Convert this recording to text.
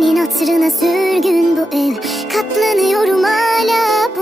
Senin hatırına sürgün bu ev. Katlanıyorum hala bu